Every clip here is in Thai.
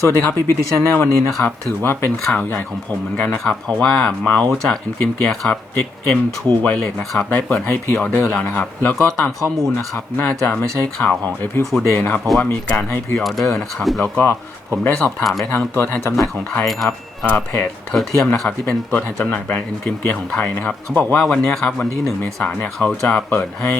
สวัสดีครับพี่พีทีชแนลวันนี้นะครับ ถือว่าเป็นข่าวใหญ่ของผมเหมือนกันนะครับ เพราะว่าเมาส์จาก e n g a m Gear ครับ XM2 Wireless นะครับ ได้เปิดให้ Pre Order แล้วนะครับ แล้วก็ตามข้อมูลนะครับ น่าจะไม่ใช่ข่าวของ April Fool Day นะครับ เพราะว่ามีการให้ Pre Order นะครับ แล้วก็ผมได้สอบถามไปทางตัวแทนจำหน่ายของไทยครับเอ่อเพจเทอร์เทียมนะครับที่เป็นตัวแทนจำหน่ายแบรนด์ e n g a m Gear ของไทยนะครับเขาบอกว่าวันนี้ครับวันที่ 1 เมษายนเนี่ยเขาจะเปิดให้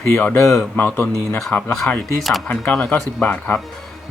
Pre Order เมาส์ตัวนี้นะครับราคาอยู่ที่ 3,990 บาทครับ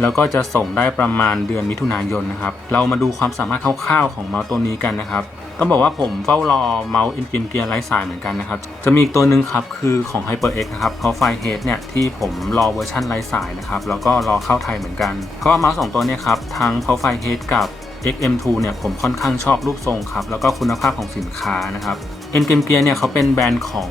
แล้วก็จะส่งได้ประมาณเดือนมิถุนายนนะครับ เรามาดูความสามารถคร่าวๆของเมาส์ตัวนี้กันนะครับ ต้องบอกว่าผมเฝ้ารอเมาส์อินกิมเกียร์ไร้สายเหมือนกันนะครับ จะมีอีกตัวหนึ่งครับคือของ HyperX นะครับเพราะไฟเฮดเนี่ยที่ผมรอเวอร์ชันไร้สายนะครับ แล้วก็รอเข้าไทยเหมือนกันก็เมาส์สองตัวเนี่ยครับทั้ง Power f i Head กับ XM2 เนี่ยผมค่อนข้างชอบรูปทรงครับ แล้วก็คุณภาพของสินค้านะครับ เอ็นเกมเกียเนี่ยเขาเป็นแบรนด์ของ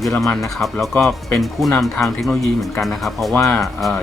เยอรมันนะครับ แล้วก็เป็นผู้นำทางเทคโนโลยีเหมือนกันนะครับ เพราะว่า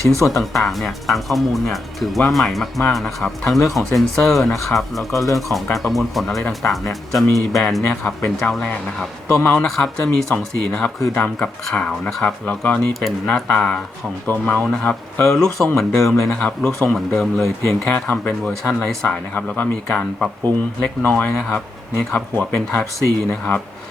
ชิ้นส่วนต่างๆเนี่ยตามข้อมูลเนี่ยถือว่าใหม่มากๆนะครับทั้งเรื่องของเซ็นเซอร์นะครับแล้วก็เรื่องของการประมวลผลอะไรต่างๆเนี่ยจะมีแบรนด์เนี่ยครับเป็นเจ้าแรกนะครับตัวเมาส์นะครับจะมี 2 สีนะครับคือดำกับขาวนะครับแล้วก็นี่เป็นหน้าตาของตัวเมาส์นะครับเออรูปทรงเหมือนเดิมเลยนะครับรูปทรงเหมือนเดิมเลยเพียงแค่ทำเป็นเวอร์ชั่นไร้สายนะครับแล้วก็มีการปรับปรุงเล็กน้อยนะครับนี่ครับหัวเป็น Type C นะครับ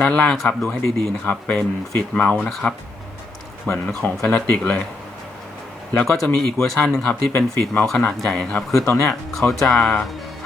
ด้านล่างครับดูให้ดีๆนะครับ เป็นฟีดเมาส์นะครับ เหมือนของเฟลติกเลย แล้วก็จะมีอีกเวอร์ชันหนึ่งครับที่เป็นฟีดเมาส์ขนาดใหญ่นะครับ คือตอนเนี้ยเขาจะ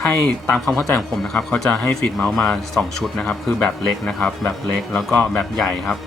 ให้ตามความเข้าใจของผมนะครับเขาจะให้ฟีดเมาส์มา 2 ชุดนะครับ คือแบบเล็กนะครับ แบบเล็กแล้วก็แบบใหญ่ครับ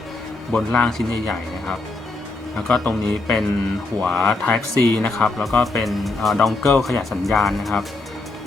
บนล่างชิ้นใหญ่ๆนะครับ แล้วก็ตรงนี้เป็นหัว Type C นะครับ แล้วก็เป็นดองเกิลขยายสัญญาณนะครับ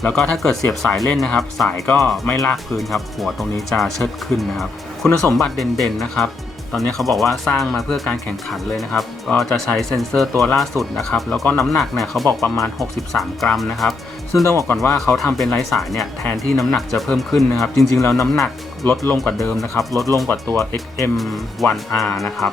แล้วก็ถ้าเกิดเสียบสายเล่นนะครับ สายก็ไม่ลากพื้นครับ หัวตรงนี้จะเชิดขึ้นนะครับ คุณสมบัติเด่นๆนะครับ ตอนนี้เขาบอกว่าสร้างมาเพื่อการแข่งขันเลยนะครับ ก็จะใช้เซ็นเซอร์ตัวล่าสุดนะครับ แล้วก็น้ำหนักเนี่ยเขาบอกประมาณ 63 กรัมนะครับ ซึ่งต้องบอกก่อนว่าเขาทำเป็นไร้สายเนี่ยแทนที่น้ำหนักจะเพิ่มขึ้นนะครับ จริงๆแล้วน้ำหนักลดลงกว่าเดิมนะครับ ลดลงกว่าตัว XM1R นะครับ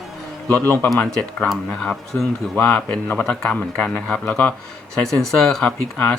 ลดลงประมาณ 7 กรัมนะครับ ซึ่งถือว่าเป็นนวัตกรรมเหมือนกันนะครับ แล้วก็ใช้เซ็นเซอร์ครับ PICR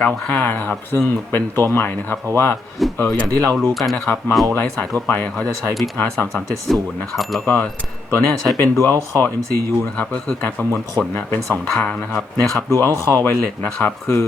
3395 นะครับ ซึ่งเป็นตัวใหม่นะครับ เพราะว่าเอออย่างที่เรารู้กันนะครับ เมาส์ไร้สายทั่วไปเขาจะใช้ PICR 3370 นะครับ แล้วก็ตัวเนี้ยใช้เป็น Dual Core MCU นะครับ ก็คือการประมวลผลเนี่ยเป็น 2 ทางนะครับเนี่ยครับ Dual Core Wireless นะครับ คือ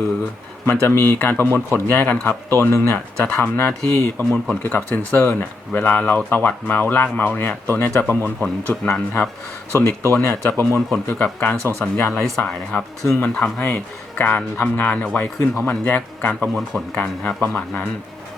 มันจะมีการประมวลผลแยกกันครับ ตัวหนึ่งเนี่ยจะทำหน้าที่ประมวลผลเกี่ยวกับเซนเซอร์เนี่ยเวลาเราตวัดเมาส์ลากเมาส์เนี่ยตัวนี้จะประมวลผลจุดนั้นครับ ส่วนอีกตัวเนี่ยจะประมวลผลเกี่ยวกับการส่งสัญญาณไร้สายนะครับ ซึ่งมันทำให้การทำงานเนี่ยไวขึ้นเพราะมันแยกการประมวลผลกันนะครับประมาณนั้น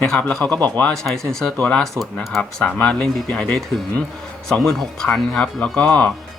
นะครับแล้วเขาก็บอกว่าใช้เซนเซอร์ตัวล่าสุดนะครับสามารถเร่ง DPI ได้ถึง 26,000 ครับ แล้วก็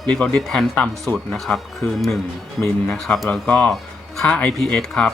r e v o l u t e ต่ำสุดนะครับคือ 1 มิลนะครับแล้วก็ค่า IPS ครับ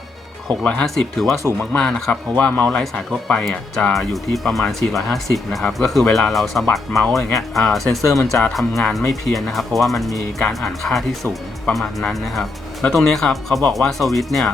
650 ถือว่าสูงมากๆนะครับ เพราะว่าเมาส์ไร้สายทั่วไปอะจะอยู่ที่ประมาณ 450 นะครับ ก็คือเวลาเราสะบัดเมาส์อะไรเงี้ยอ่าเซนเซอร์มันจะทำงานไม่เพี้ยนนะครับ เพราะว่ามันมีการอ่านค่าที่สูงประมาณนั้นนะครับ แล้วตรงนี้ครับเขาบอกว่าสวิตเนี่ย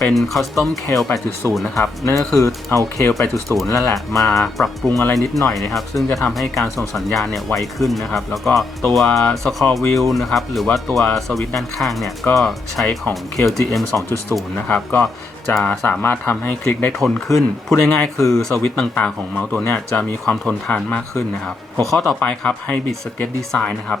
เป็น Custom k a l 8.0 นะครับ นั่นก็คือเอา k a l 8.0 นั่นแหละมาปรับปรุงอะไรนิดหน่อยนะครับ ซึ่งจะทำให้การส่งสัญญาณเนี่ยไวขึ้นนะครับ แล้วก็ตัว Scroll Wheel นะครับ หรือว่าตัวสวิตช์ด้านข้างเนี่ย ก็ใช้ของ k a l GM 2.0 นะครับ ก็จะสามารถทำให้คลิกได้ทนขึ้น พูดง่ายๆคือสวิตต่างๆของเมาส์ตัวเนี้ยจะมีความทนทานมากขึ้นนะครับ หัวข้อต่อไปครับ Hybrid Sketch Design นะครับ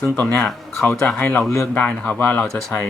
ซึ่งตรงเนี้ยเขาจะให้เราเลือกได้นะครับ ว่าเราจะใช้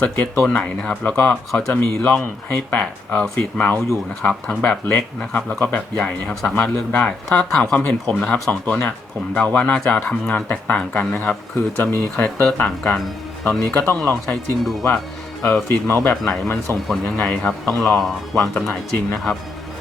สเก็ตตัวไหนนะครับ แล้วก็เขาจะมีร่องให้แปะฟีดเมาส์อยู่นะครับ ทั้งแบบเล็กนะครับ แล้วก็แบบใหญ่นะครับ สามารถเลือกได้ ถ้าถามความเห็นผมนะครับสองตัวเนี่ยผมเดาว่าน่าจะทำงานแตกต่างกันนะครับ คือจะมีคาแรคเตอร์ต่างกัน ตอนนี้ก็ต้องลองใช้จริงดูว่า เอ่อฟีดเมาส์แบบไหนมันส่งผลยังไงครับ ต้องรอวางจำหน่ายจริงนะครับ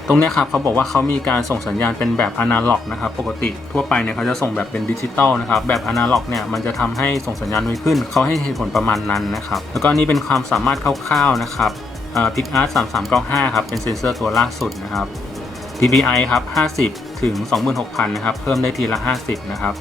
ตรงนี้ครับเขาบอกว่าเขามีการส่งสัญญาณเป็นแบบอนาล็อกนะครับปกติทั่วไปเนี่ยเขาจะส่งแบบเป็นดิจิตอลนะครับแบบอนาล็อกเนี่ยมันจะทำให้ส่งสัญญาณไวขึ้นเขาให้เหตุผลประมาณนั้นนะครับแล้วก็นี่เป็นความสามารถคร่าวๆนะครับพิกอาร์ต3395ครับเป็นเซนเซอร์ตัวล่าสุดนะครับ DPI ครับ 50 ถึง 26,000 นะครับ เพิ่มได้ทีละ 50 นะครับ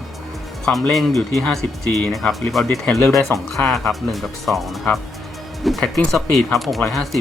ความเร่งอยู่ที่ 50G นะครับ r e v o l u t e เลือกได้ 2 ค่าครับ 1 กับ 2 นะครับ Tracking Speed ครับ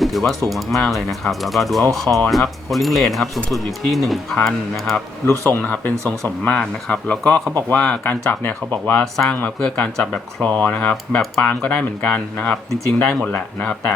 650 ถือว่าสูงมากๆเลยนะครับ แล้วก็ Dual Core นะครับ Polling Rate นะครับ สูงสุดอยู่ที่ 1,000 นะครับ รูปทรงนะครับ เป็นทรงสมมาตรนะครับ แล้วก็เขาบอกว่าการจับเนี่ยเขาบอกว่าสร้างมาเพื่อการจับแบบคลอนะครับ แบบปาล์มก็ได้เหมือนกันนะครับ จริง ๆ ได้หมดแหละนะครับ แต่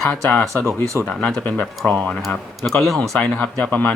ถ้าจะสะดวกที่สุดอะน่าจะเป็นแบบคลอนะครับ แล้วก็เรื่องของไซส์นะครับยาวประมาณ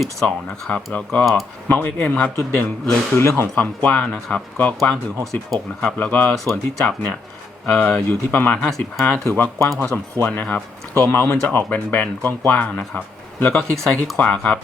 122 นะครับ แล้วก็เมาส์ XM ครับ จุดเด่นเลยคือเรื่องของความกว้างนะครับ ก็กว้างถึง 66 นะครับ แล้วก็ส่วนที่จับเนี่ย เอ่ออยู่ที่ประมาณ 55 ถือว่ากว้างพอสมควรนะครับ ตัวเมาส์มันจะออกแบนๆ กว้างๆ นะครับ แล้วก็คลิกซ้ายคลิกขวาครับ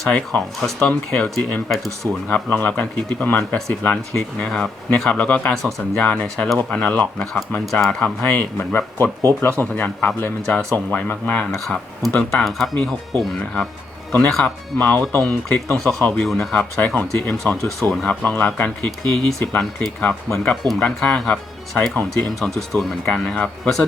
ใช้ของ Custom k l GM 8.0 ครับ รองรับการคลิกที่ประมาณ 80 ล้านคลิกนะครับนี่ยครับ แล้วก็การส่งสัญญาณเนี่ยใช้ระบบอนาล็อกนะครับ มันจะทำให้เหมือนแบบกดปุ๊บ แล้วส่งสัญญาณปั๊บเลย มันจะส่งไวมากๆ นะครับ ปุ่มต่างๆ ครับ มี 6 ปุ่มนะครับ ตรงนี้ครับเมาส์ตรงคลิกตรง Scroll View นะครับใช้ของ GM 2.0 ครับรองรับการคลิกที่ 20 ล้านคลิกครับเหมือนกับปุ่มด้านข้างครับใช้ของ GM 2.0 เหมือนกันนะครับ วัส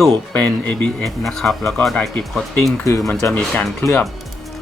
ดุเป็น ABS นะครับ แล้วก็ Dye Grip Coating คือมันจะมีการเคลือบ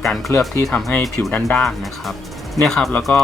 การเคลือบที่ทำให้ผิวด้านๆนะครับ เนี่ยครับ แล้วก็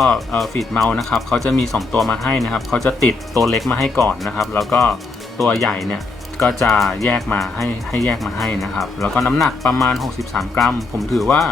ฟีดเมาส์นะครับเขาจะมี 2 ตัวมาให้นะครับ เขาจะติดตัวเล็กมาให้ก่อนนะครับ แล้วก็ตัวใหญ่เนี่ย ก็จะแยกมาให้ให้แยกมาให้นะครับ แล้วก็น้ำหนักประมาณ 63 กรัม ผมถือว่า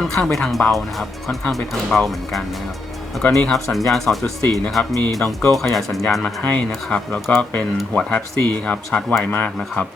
ค่อนข้างไปทางเบานะครับ ค่อนข้างไปทางเบาเหมือนกันนะครับ แล้วก็นี่ครับสัญญาณ 2.4 นะครับ มีดองเกิลขยายสัญญาณมาให้นะครับ แล้วก็เป็นหัว Type C ครับชาร์จไวมากนะครับ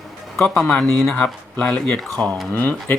ก็ประมาณนี้นะครับรายละเอียดของ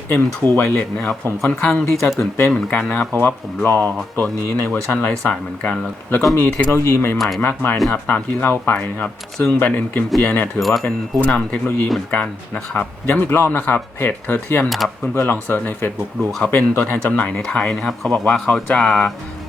XM2 Wireless นะครับผมค่อนข้างที่จะตื่นเต้นเหมือนกันนะครับเพราะว่าผมรอตัวนี้ในเวอร์ชันไร้สายเหมือนกันแล้วแล้วก็มีเทคโนโลยีใหม่ๆ มากมายนะครับตามที่เล่าไปนะครับซึ่งแบรนด์เอ็นกิมเปียเนี่ยถือว่าเป็นผู้นำเทคโนโลยีเหมือนกันนะครับย้ำอีกรอบนะครับเพจเทอร์เทียมนะครับเพื่อนๆลองเซิร์ชใน Facebook ดูเขาเป็นตัวแทนจำหน่ายในไทยนะครับเขาบอกว่าเขาจะ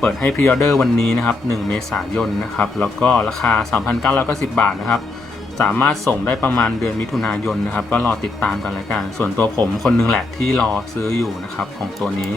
เปิดให้พรีออเดอร์วันนี้นะครับ1เมษายนนะครับแล้วก็ราคา 3,990 บาทนะครับ สามารถส่งได้ประมาณเดือนมิถุนายนนะครับ ก็รอติดตามกันแล้วกัน ส่วนตัวผมคนนึงแหละที่รอซื้ออยู่นะครับของตัวนี้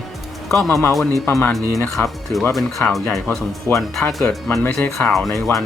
ก็มาเมาวันนี้ประมาณนี้นะครับ ถือว่าเป็นข่าวใหญ่พอสมควร ถ้าเกิดมันไม่ใช่ข่าวในวัน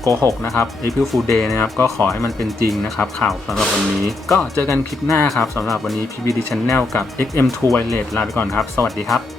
โกหกนะครับ April Fool Day นะครับ ก็ขอให้มันเป็นจริงนะครับ ข่าวสำหรับวันนี้ ก็เจอกันคลิปหน้าครับสำหรับวันนี้ PBD Channel กับ XM2 Wireless ลาไปก่อนครับ สวัสดีครับ